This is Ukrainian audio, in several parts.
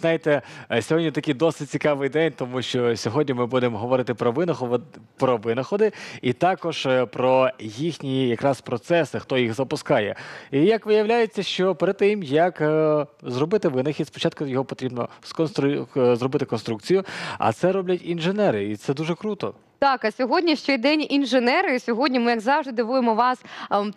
Знаєте, е, сьогодні такий досить цікавий день, тому що сьогодні ми будемо говорити про винаходи, про винаходи і також е, про їхні якраз процеси, хто їх запускає. І як виявляється, що перед тим, як е, зробити винахід, спочатку його потрібно сконстру... зробити конструкцію, а це роблять інженери, і це дуже круто. Так, а сьогодні ще й день інженери. І сьогодні ми, як завжди, дивуємо вас ем,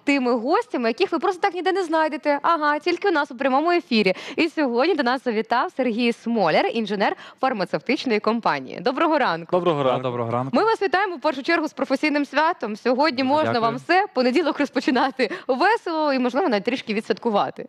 тими гостями, яких ви просто так ніде не знайдете. Ага, тільки у нас у прямому ефірі. І сьогодні до нас завітав Сергій Смоляр, інженер фармацевтичної компанії. Доброго ранку. Доброго ранку. Доброго ранку. Ми вас вітаємо в першу чергу з професійним святом. Сьогодні можна дякую. вам все понеділок розпочинати весело і можливо навіть трішки відсвяткувати.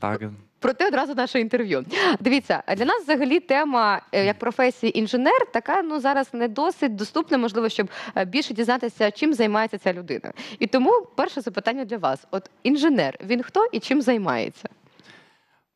Так, Проте одразу наше інтерв'ю. Дивіться, для нас взагалі тема е, як професії інженер така ну зараз не досить доступна, можливо, щоб е, більше дізнатися, чим займається ця людина. І тому перше запитання для вас: от інженер, він хто і чим займається?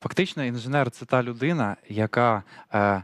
фактично, інженер це та людина, яка е,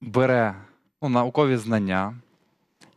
бере ну, наукові знання,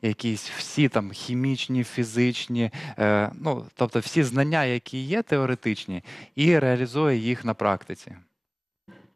якісь всі там хімічні, фізичні, е, ну, тобто всі знання, які є теоретичні, і реалізує їх на практиці.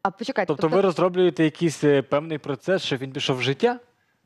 А почекайте, Тобто ви розроблюєте якийсь е, певний процес, щоб він пішов в життя?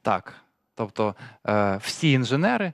Так. Тобто е, всі інженери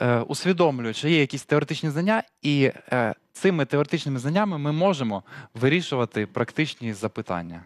е, усвідомлюють, що є якісь теоретичні знання, і е, цими теоретичними знаннями ми можемо вирішувати практичні запитання.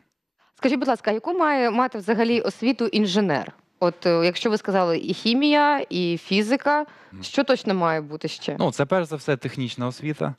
скажіть, будь ласка, яку має мати взагалі освіту інженер? От е, якщо ви сказали і хімія, і фізика, що точно має бути ще? Ну, це перш за все технічна освіта.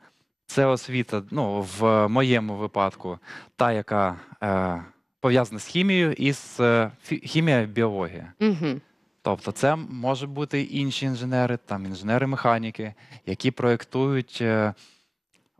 Це освіта, ну, в моєму випадку, та, яка е, пов'язана з хімією і з е, хімія біологія. Угу. Тобто, це можуть бути інші інженери, там інженери-механіки, які проєктують е,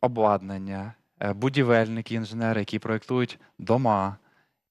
обладнання, е, будівельники, інженери, які проєктують дома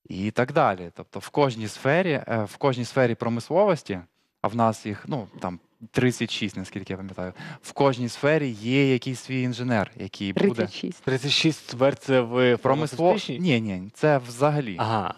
і так далі. Тобто, в кожній сфері, е, в кожній сфері промисловості, а в нас їх ну там 36, наскільки я пам'ятаю, в кожній сфері є якийсь свій інженер, який буде 36. 36 тепер це в промислово. Ні, ні, це взагалі. Ага.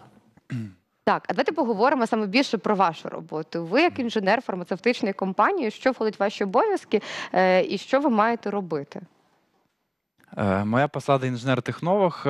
Так, а давайте поговоримо саме більше про вашу роботу. Ви, як інженер фармацевтичної компанії, що входить в ваші обов'язки е, і що ви маєте робити? Е, Моя посада інженер-технолог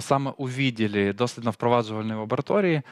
саме у відділі дослідно-впроваджувальної лабораторії.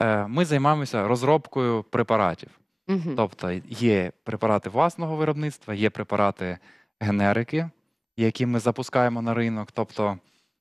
е, Ми займаємося розробкою препаратів. Угу. Тобто є препарати власного виробництва, є препарати генерики, які ми запускаємо на ринок. Тобто,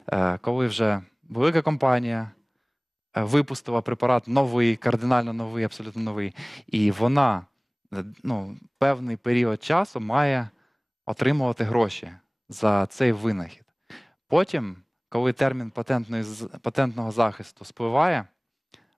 е, коли вже велика компанія е, випустила препарат новий, кардинально новий, абсолютно новий, і вона е, ну, певний період часу має отримувати гроші за цей винахід. Потім, коли термін патентного захисту спливає,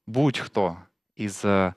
будь-хто із е,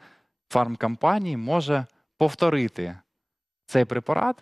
фармкомпаній може повторити цей препарат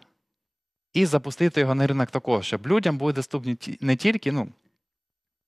і запустити його на ринок також, щоб людям були доступні не тільки ну,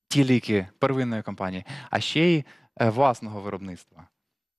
ті ліки первинної компанії, а ще й е, власного виробництва.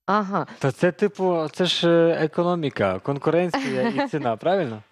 Ага. То це типу, це ж е, економіка, конкуренція і ціна, правильно?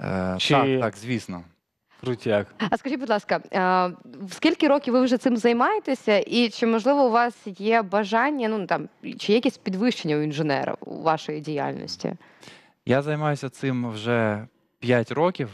Е, Чи- Так, так, звісно. Крутяк. А скажіть, будь ласка, в скільки років ви вже цим займаєтеся, і чи можливо у вас є бажання, ну там чи є якесь підвищення у інженера у вашої діяльності? Я займаюся цим вже 5 років,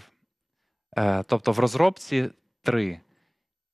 е, тобто в розробці 3.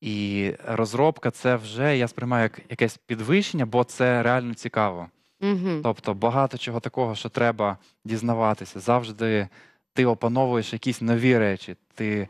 І розробка це вже я сприймаю як якесь підвищення, бо це реально цікаво. Угу. Тобто багато чого такого, що треба дізнаватися. Завжди ти опановуєш якісь нові речі. Ти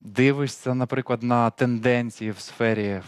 дивишся, наприклад, на тенденції в сфері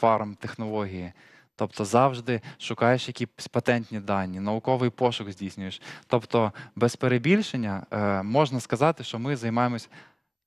фарм-технології. Тобто завжди шукаєш якісь патентні дані, науковий пошук здійснюєш. Тобто, без перебільшення е, можна сказати, що ми займаємось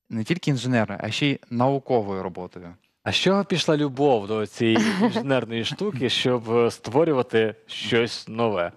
не тільки інженерною, а ще й науковою роботою. А з чого пішла любов до цієї інженерної штуки, щоб е, створювати щось нове?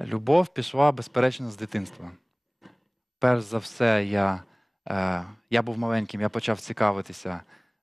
Любов пішла, безперечно, з дитинства. Перш за все, я, е, я був маленьким, я почав цікавитися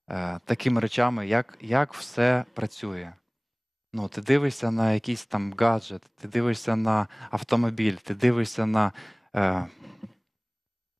е, такими речами, як, як все працює. Ну, ти дивишся на якийсь там гаджет, ти дивишся на автомобіль, ти дивишся на, е,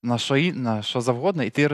на, що, на що завгодно, і ти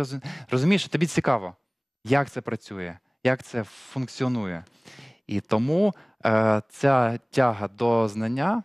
розумієш, що тобі цікаво, як це працює, як це функціонує. І тому е, ця тяга до знання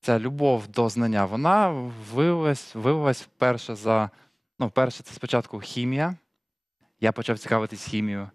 ця любов до знання, вона вилилась, вилилась вперше за. Ну, перше, це спочатку хімія. Я почав цікавитись хімією.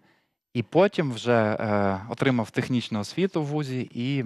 І потім вже е, отримав технічну освіту в вузі і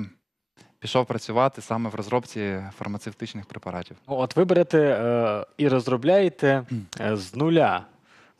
пішов працювати саме в розробці фармацевтичних препаратів. Ну, От ви берете е, і розробляєте е, з нуля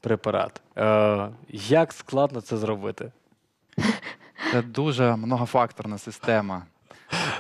препарат. Е, як складно це зробити? Це дуже многофакторна система.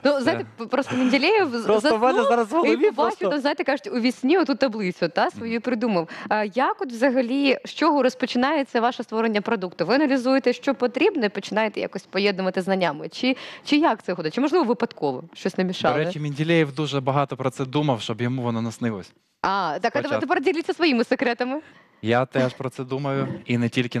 Ну, знаєте, просто Менделєєв Просто в мене зараз в і побачив, просто... там, знаєте, кажуть, у вісні оту таблицю та, свою придумав. А як от взагалі, з чого розпочинається ваше створення продукту? Ви аналізуєте, що потрібно, і починаєте якось поєднувати знаннями? Чи, чи як це ходить? Чи можливо випадково щось намішали? До речі, Менділеєв дуже багато про це думав, щоб йому воно наснилось. а, так, а спочатку. тепер діліться своїми секретами. Я теж про це думаю, і не тільки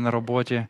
на роботі.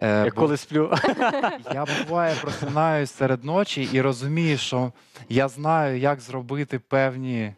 Е, Я бо коли сплю. Я буває просинаюсь серед ночі і розумію, що я знаю, як зробити певні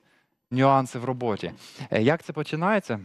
нюанси в роботі. Е, Як це починається?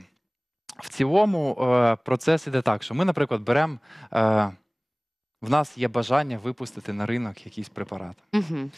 В цілому е, процес іде так, що ми, наприклад, беремо. Е, в нас є бажання випустити на ринок якийсь препарат. Угу.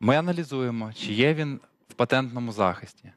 Ми аналізуємо, чи є він в патентному захисті.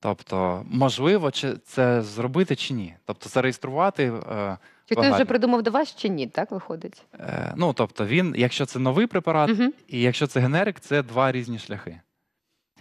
Тобто, можливо, чи це зробити чи ні. Тобто, зареєструвати. Е, Ти вже придумав до вас, чи ні? Так виходить? е, ну, тобто, він, якщо це новий препарат, Угу. І якщо це генерик, це два різні шляхи.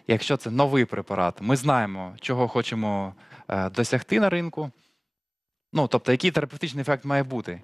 Якщо це новий препарат, ми знаємо, чого хочемо е, досягти на ринку. Ну, тобто, який терапевтичний ефект має бути.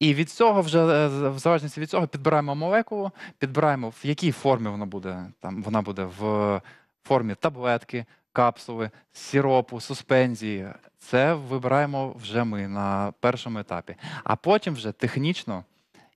І від цього вже, е, в залежності від цього, підбираємо молекулу, підбираємо, в якій формі вона буде. Там вона буде в формі таблетки, капсули, сиропу, суспензії. Це вибираємо вже ми на першому етапі. А потім вже технічно,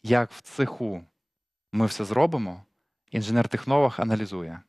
як в цеху ми все зробимо, інженер-технолог аналізує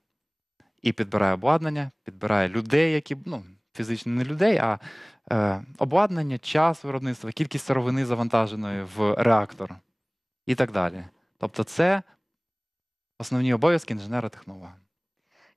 і підбирає обладнання, підбирає людей, які ну, фізично не людей, а е, обладнання, час виробництва, кількість сировини завантаженої в реактор і так далі. Тобто, це основні обов'язки інженера-технолога.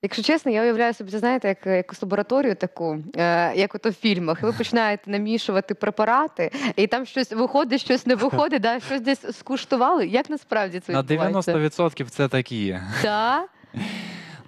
Якщо чесно, я уявляю собі, це знаєте, як якусь лабораторію таку, е, як ото в фільмах. Ви починаєте намішувати препарати, і там щось виходить, щось не виходить, да? щось десь скуштували. Як насправді це На відбувається? 90% це так і є. Так?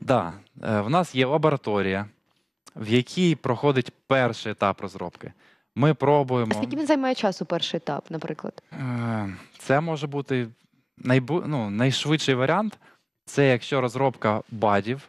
Да, е, в нас є лабораторія, в якій проходить перший етап розробки. Ми А скільки він займає часу перший етап, наприклад? Е, Це може бути найбу... ну, найшвидший варіант. Це якщо розробка бадів,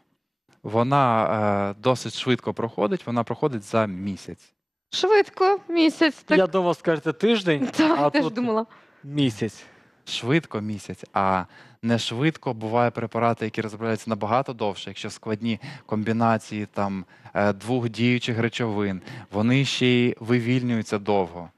вона е, досить швидко проходить, вона проходить за місяць. Швидко, місяць. Так, Я думав, скажете тиждень, так а теж тут думала. місяць. Швидко місяць, а не швидко буває препарати, які розробляються набагато довше, якщо складні комбінації там е, двох діючих речовин, вони ще й вивільнюються довго,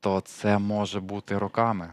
то це може бути роками.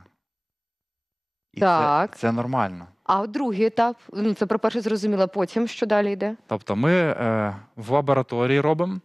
І Так. Це, це нормально. А от другий етап, ну це про перше зрозуміло, потім що далі йде? Тобто ми е, в лабораторії робимо,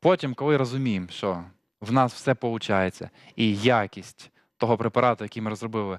потім, коли розуміємо, що в нас все виходить, і якість того препарату, який ми розробили,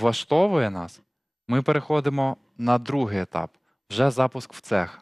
влаштовує нас, ми переходимо на другий етап вже запуск в цех.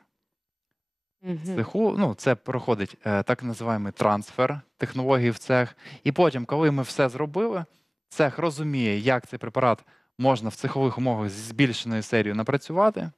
В Мгм. цеху, ну, це проходить е, так називаємо трансфер технології в цех. І потім, коли ми все зробили, цех розуміє, як цей препарат можна в цехових умовах зі збільшеною серією напрацювати.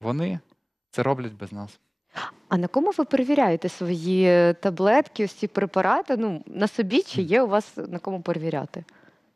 Вони це роблять без нас. А на кому ви перевіряєте свої таблетки, ось ці препарати? Ну, на собі чи є у вас на кому перевіряти?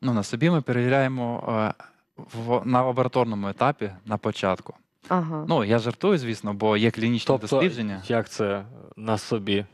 Ну, на собі ми перевіряємо е, в, на лабораторному етапі на початку. Ага. Ну, я жартую, звісно, бо є клінічні Тобто, дослідження як це на собі?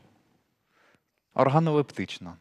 органолептично.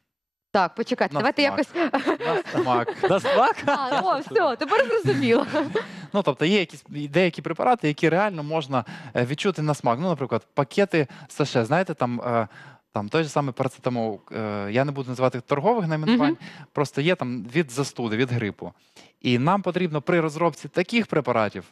Так, почекайте, на давайте смак. якось. На смак. На смак? А, о, все, тепер зрозуміло. Ну, тобто є якісь деякі препарати, які реально можна е, відчути на смак. Ну, наприклад, пакети саше, знаєте, там. е, Там той же самий парацетамол, е, я не буду називати торгових найменувань, просто є там від застуди, від грипу. І нам потрібно при розробці таких препаратів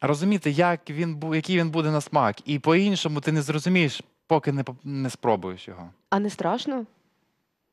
розуміти, як він, бу- який він буде на смак. І по-іншому ти не зрозумієш, поки не, поп- не спробуєш його. А не страшно?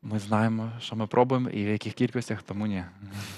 Ми знаємо, що ми пробуємо і в яких кількостях, тому ні.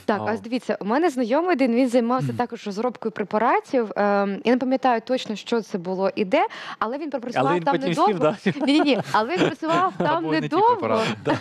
Так, а дивіться, у мене знайомий один, він займався також розробкою препаратів. Ем, я не пам'ятаю точно, що це було і де, але він пропрацював Але він там потім недовго. Ні, ні, але він працював там Або не ті недовго, препарати.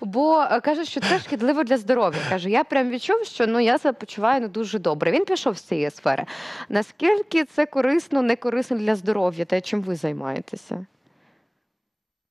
бо е, каже, що це шкідливо для здоров'я. Каже, я прям відчув, що ну я себе почуваю не дуже добре. Він пішов з цієї сфери. Наскільки це корисно, не корисно для здоров'я, та чим ви займаєтеся?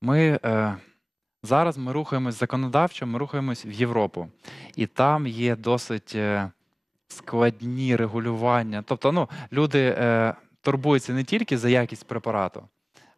Ми е, Зараз ми рухаємось законодавчо, ми рухаємось в Європу. І там є досить е, складні регулювання. Тобто, ну, люди е, турбуються не тільки за якість препарату,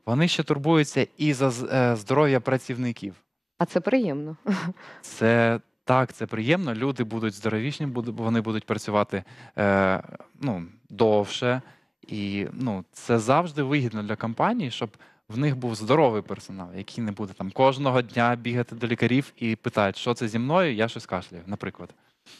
вони ще турбуються і за е, здоров'я працівників. А це приємно. Це так, це приємно. Люди будуть здоровішні, вони будуть працювати е, ну, довше. І ну, це завжди вигідно для компанії, щоб в них був здоровий персонал, який не буде там кожного дня бігати до лікарів і питати, що це зі мною, я щось кашляю, наприклад.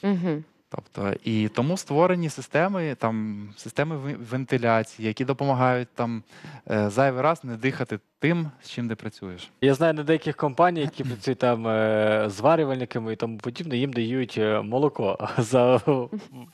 Угу. Тобто, і тому створені системи, там, системи вентиляції, які допомагають там е, зайвий раз не дихати тим, з чим ти працюєш. Я знаю на деяких компаній, які працюють там е, зварювальниками і тому подібне, їм дають е, молоко за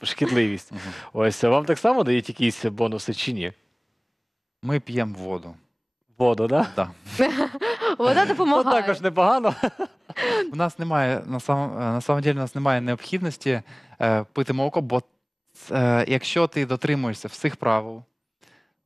шкідливість. Ось вам так само дають якісь бонуси чи ні? Ми п'ємо воду. Воду, да? Да. Вода Ну, допомагає. також непогано. У нас немає на самом, на самом деле, у нас немає необхідності е, пити молоко, бо е, якщо ти дотримуєшся всіх правил,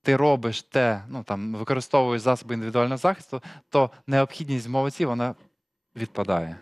ти робиш те, ну там використовуєш засоби індивідуального захисту, то необхідність в молоці вона відпадає.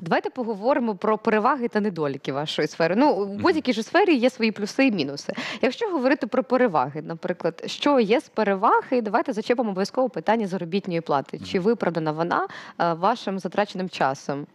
Давайте поговоримо про переваги та недоліки вашої сфери. Ну, у будь-якій ж сфері є свої плюси і мінуси. Якщо говорити про переваги, наприклад, що є з переваги, давайте зачепимо обов'язково питання заробітної плати. Чи виправдана вона е, вашим затраченим часом?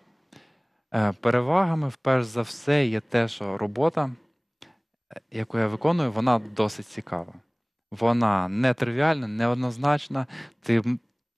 Е, Перевагами, вперше за все, є те, що робота, е, яку я виконую, вона досить цікава. Вона не тривіальна, неоднозначна. Ти,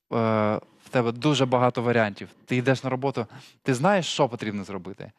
в тебе дуже багато варіантів. Ти йдеш на роботу, ти знаєш, що потрібно зробити,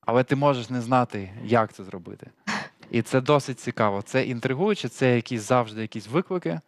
але ти можеш не знати, як це зробити. І це досить цікаво. Це інтригуюче, це якісь завжди якісь виклики.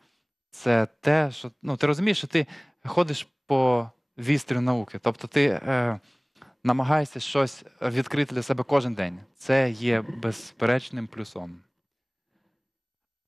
Це те, що ну, ти розумієш, що ти ходиш по вістрю науки. Тобто ти е, намагаєшся щось відкрити для себе кожен день. Це є безперечним плюсом.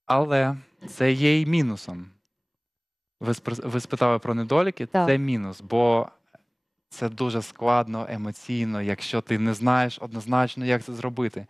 Але це є і мінусом. Ви, спр- ви спитали про недоліки, Так. це мінус, бо це дуже складно, емоційно, якщо ти не знаєш однозначно, як це зробити.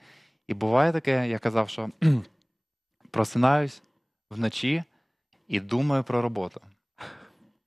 І буває таке, я казав, що просинаюсь вночі і думаю про роботу.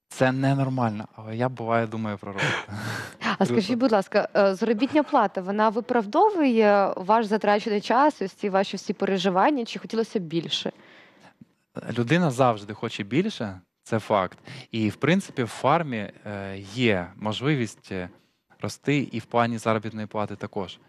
Це ненормально, але я буває думаю про роботу. А скажіть, будь ласка, е, заробітня плата вона виправдовує ваш затрачений час, ось ці ваші всі переживання, чи хотілося б більше? Людина завжди хоче більше, це факт. І в принципі в фармі е, є можливість е, рости і в плані заробітної плати також.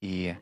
І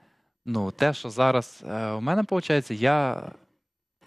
ну, те, що зараз е, у мене виходить, я,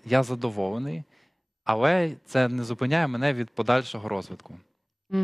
я задоволений, але це не зупиняє мене від подальшого розвитку.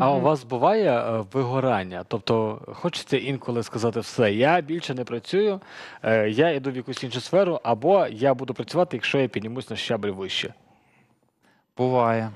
А у вас буває е, вигорання? Тобто хочеться інколи сказати все, я більше не працюю, е, я йду в якусь іншу сферу, або я буду працювати, якщо я піднімусь на щабель вище. Буває.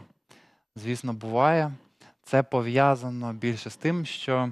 Звісно, буває. Це пов'язано більше з тим, що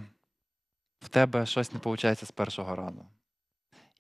в тебе щось не виходить з першого разу.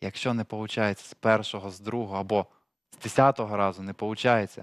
Якщо не виходить з першого, з другого або з десятого разу не виходить,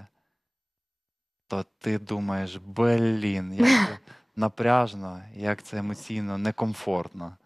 то ти думаєш, блін, як це напряжно, як це емоційно некомфортно.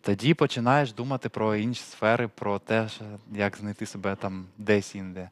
Тоді починаєш думати про інші сфери, про те, як знайти себе там десь інде.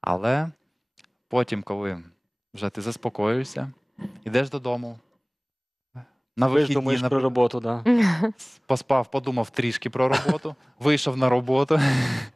Але потім, коли вже ти заспокоюєшся, йдеш додому. На ж вихідні, думаєш на- про роботу, да? поспав, подумав трішки про роботу, вийшов на роботу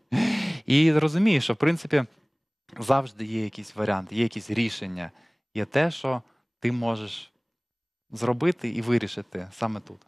і розумієш, що в принципі завжди є якісь варіанти, є якісь рішення, є те, що ти можеш зробити і вирішити саме тут.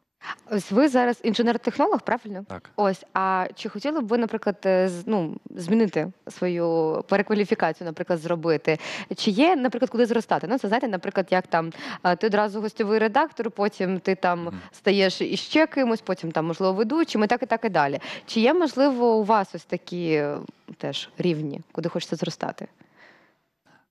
Ось ви зараз інженер-технолог, правильно? Так. Ось, а чи хотіли б ви, наприклад, е, з- ну, змінити свою перекваліфікацію, наприклад, зробити? Чи є, наприклад, куди зростати? Ну, це знаєте, наприклад, як там е, ти одразу гостьовий редактор, потім ти там Мгм. стаєш іще кимось, потім там, можливо, ведучим, і так і так і далі. Чи є, можливо, у вас ось такі е, теж рівні, куди хочеться зростати?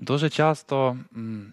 Дуже часто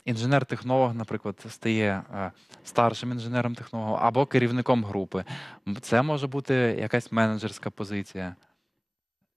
інженер-технолог, наприклад, стає е, старшим інженером-технологом або керівником групи. Це може бути якась менеджерська позиція.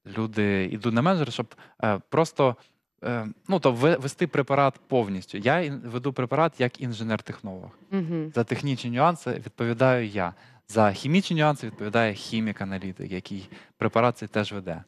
Люди йдуть на менеджер, щоб е, просто е, ну, то вести препарат повністю. Я веду препарат як інженер-технолог. Угу. За технічні нюанси відповідаю я. За хімічні нюанси відповідає хімік-аналітик, який препарат цей теж веде.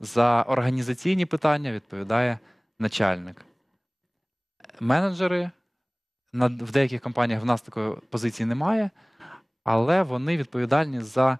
За організаційні питання відповідає начальник. Менеджери в деяких компаніях в нас такої позиції немає, але вони відповідальні за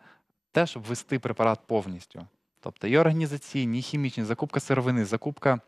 те, щоб вести препарат повністю. Тобто і організаційні, і хімічні, закупка сировини, закупка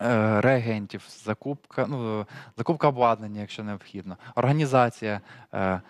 е, реагентів, закупка, ну, закупка обладнання, якщо необхідно, організація, е,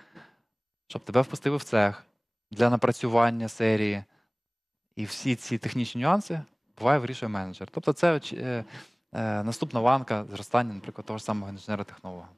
щоб тебе впустили в цех для напрацювання серії. І всі ці технічні нюанси буває вирішує менеджер. Тобто це е, наступна ланка зростання, наприклад, того ж самого інженера-технолога.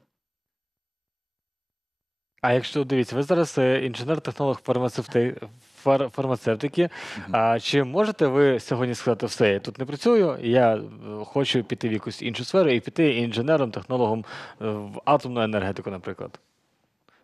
А якщо дивіться, ви зараз е, інженер-технолог фармацевти... фар... фармацевтики. Мгм. А чи можете ви сьогодні сказати все? Я тут не працюю, я е, хочу піти в якусь іншу сферу і піти інженером, технологом е, в атомну енергетику, наприклад?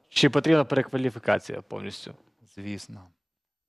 Чи потрібна перекваліфікація повністю? Звісно.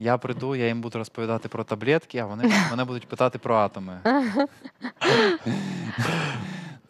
Я прийду, я їм буду розповідати про таблетки, а вони мене будуть питати про атоми.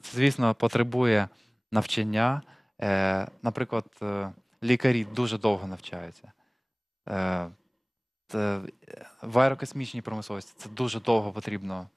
Це, звісно, потребує навчання. Е, наприклад, е, лікарі дуже довго навчаються. Е, в аерокосмічній промисловості це дуже довго потрібно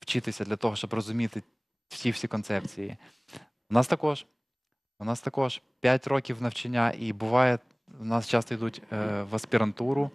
вчитися для того, щоб розуміти всі всі концепції. У нас також. У нас також 5 років навчання, і буває, у нас часто йдуть в аспірантуру.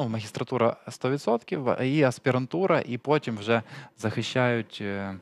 Ну, магістратура 100%, і аспірантура, і потім вже захищають е,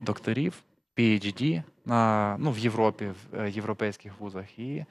докторів, PhD на, ну, в Європі, в е, європейських вузах, і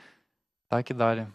так і далі.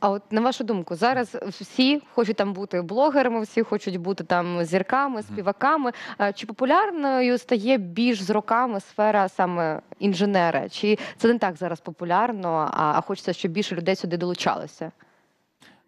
А от на вашу думку, зараз всі хочуть там бути блогерами, всі хочуть бути там зірками, співаками. Чи популярною стає більш з роками сфера саме інженера? Чи це не так зараз популярно, а, а хочеться, щоб більше людей сюди долучалося?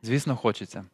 Звісно, хочеться.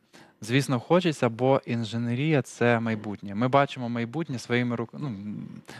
Звісно, хочеться, бо інженерія це майбутнє. Ми бачимо майбутнє своїми руками. Ну,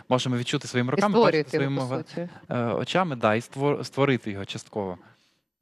можемо відчути своїми руками, бачити його, своїми суті. е, очами, да, і створ, створити його частково.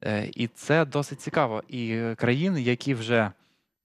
Е, і це досить цікаво. І країни, які вже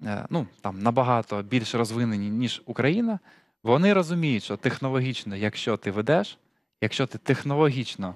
е, ну, там, набагато більш розвинені, ніж Україна, вони розуміють, що технологічно, якщо ти ведеш, якщо ти технологічно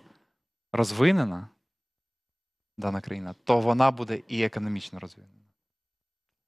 розвинена, дана країна, то вона буде і економічно розвинена.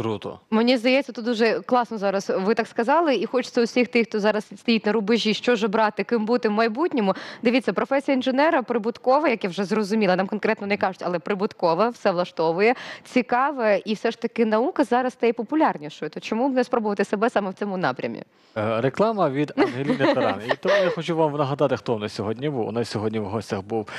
Круто. Мені здається, тут дуже класно зараз ви так сказали, і хочеться усіх тих, хто зараз стоїть на рубежі, що ж брати, ким бути в майбутньому. Дивіться, професія інженера прибуткова, як я вже зрозуміла, нам конкретно не кажуть, але прибуткова, все влаштовує, цікаве, і все ж таки наука зараз стає популярнішою. То чому б не спробувати себе саме в цьому напрямі? Е, Реклама від Ангеліни Таран. І тому я хочу вам нагадати, хто у нас сьогодні був. У нас сьогодні в гостях був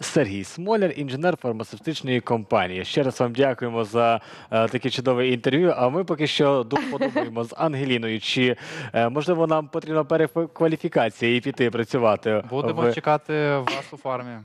Сергій Смоляр, інженер фармацевтичної компанії. Ще раз вам дякуємо за е, таке чудове інтерв'ю. А ми поки що ду- подумаємо з Ангеліною, чи е, можливо нам потрібна перекваліфікація і піти працювати. Будемо в... чекати вас у фармі.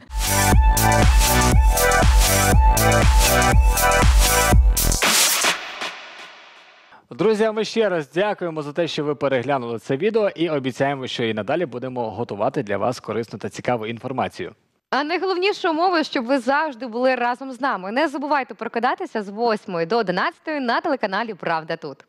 Друзі, а ми ще раз дякуємо за те, що ви переглянули це відео, і обіцяємо, що і надалі будемо готувати для вас корисну та цікаву інформацію. А найголовніша умова, щоб ви завжди були разом з нами. Не забувайте прокидатися з 8 до 11 на телеканалі Правда тут.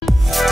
We'll be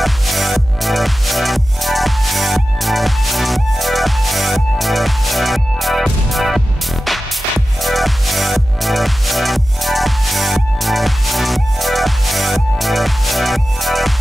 right back.